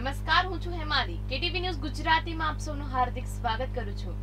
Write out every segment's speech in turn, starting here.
નમસ્કાર, હું છું હેમાલી. કેટીવી ન્યૂઝ ગુજરાતીમાં આપ સૌનું હાર્દિક સ્વાગત કરું છું.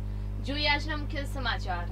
જોઈએ આજના મુખ્ય સમાચાર.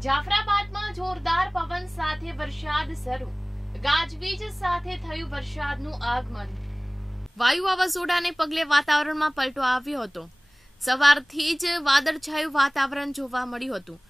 જાફરાબાદમાં જોરદાર પવન સાથે વરસાદ શરૂ. ગાજવીજ સાથે થયું વરસાદનું આગમન. વાયુ વાવાઝોડાને પગલે વાતાવરણમાં પલટો આવ્યો હતો. સવારથી જ વાદળછાયું વાતાવરણ જોવા મળ્યું હતું.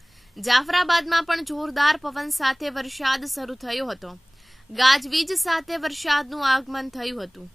જાફરાબાદમાં પણ જોરદાર પવન સાથે વરસાદ શરૂ થયો હતો. ગાજવીજ સાથે વરસાદનું આગમન થયું હતું.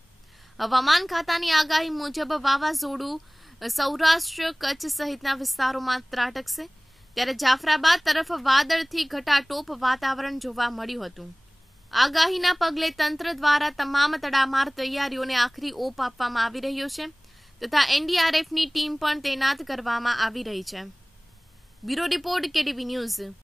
હવામાન ખાતાની આગાહી મુજબ વાવાઝોડું સૌરાષ્ટ્ર, કચ્છ સહિતના વિસ્તારોમાં ત્રાટકશે. ત્યારે જાફરાબાદ તરફ વાદળથી ઘટાટોપ વાતાવરણ જોવા મળ્યું હતું. આગાહીના પગલે તંત્ર દ્વારા તમામ તડામાર તૈયારીઓને આખરી ઓપ આપવામાં આવી રહ્યો છે તથા એનડીઆરએફની ટીમ પણ તૈનાત કરવામાં આવી રહી છે. Bureau report KDV news.